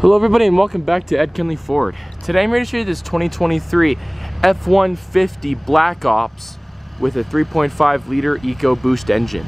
Hello everybody and welcome back to Ed Kenley Ford. Today I'm ready to show you this 2023 F-150 Black Ops with a 3.5 liter EcoBoost engine.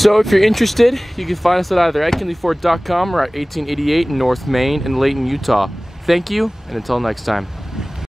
So if you're interested, you can find us at either edkenleyford.com or at 1888 in North Main in Layton, Utah. Thank you, and until next time.